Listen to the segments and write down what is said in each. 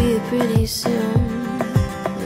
be pretty soon.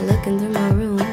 Looking through my room.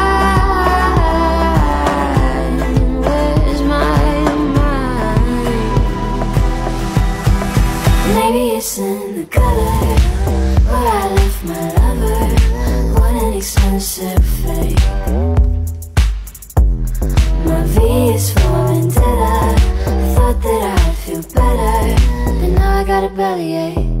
yeah.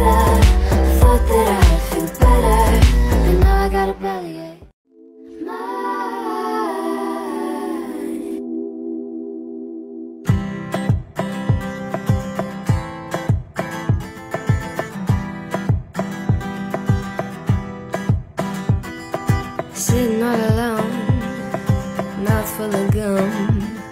la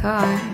car.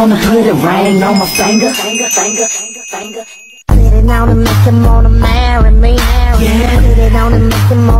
Wanna put a ring on my finger, finger, finger, finger, finger. Put it on and make him wanna marry me. Yeah. Put it on and make him wanna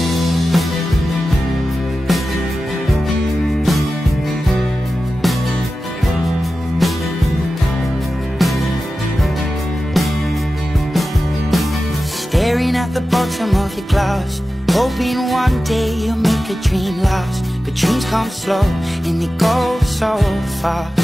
Hoping one day you'll make a dream last But dreams come slow and they go so fast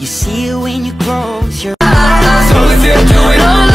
You see it when you close your eyes So is it do it all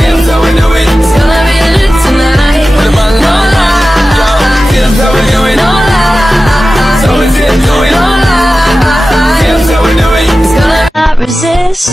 Here's how we do it It's gonna be lit tonight. Put 'em on No lie. Yo, here's how we do it. So is it do it No all lie. Here's how we do it It's gonna not resist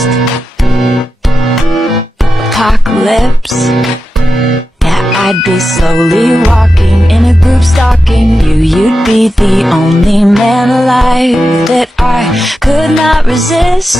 the only man alive that I could not resist.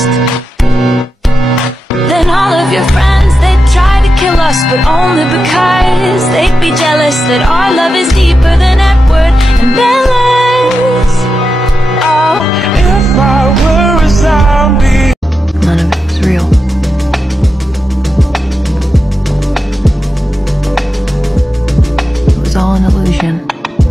Then all of your friends, they'd try to kill us, but only because they'd be jealous that our love is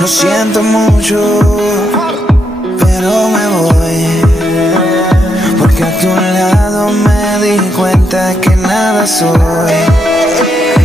Lo siento mucho, pero me voy. Porque a tu lado me di cuenta que nada soy.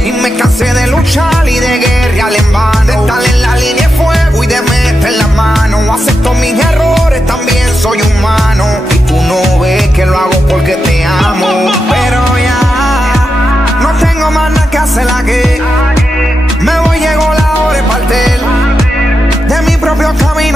Y me cansé de luchar y de guerrear en vano. De estar en la línea de fuego y de meter la mano. Acepto mis errores, también soy humano. Y tú no ves que lo hago porque te amo. Pero ya, no tengo más nada que hacer la guerra.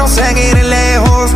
singing and lay hoes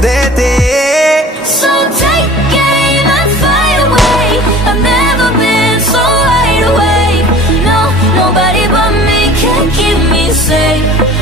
So take aim and fire away. I've never been so wide awake. No, nobody but me can keep me safe.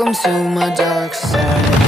Welcome to my dark side.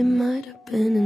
it might have been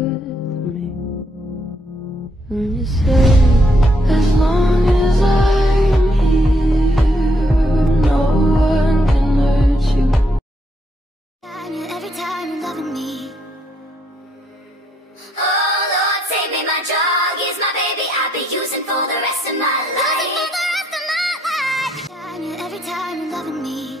my drug, is my baby I'll be using for the rest of my life. For the rest of my life. Time, yeah, Every time you're loving me.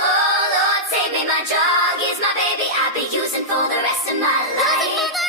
Oh Lord, save me. My drug, is my baby I'll be using for the rest of my life.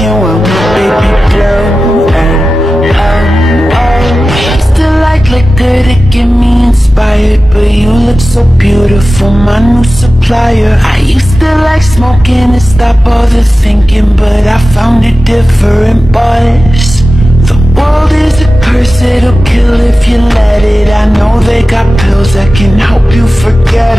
You are my baby blue. Oh, oh, oh. To like liquor to get me inspired, but you look so beautiful, my new supplier. I used to like smoking to stop all the thinking, but I found a different buzz. The world is a curse, it'll kill if you let it. I know they got pills that can help you forget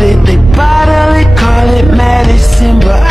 it. They bodily call it medicine, but I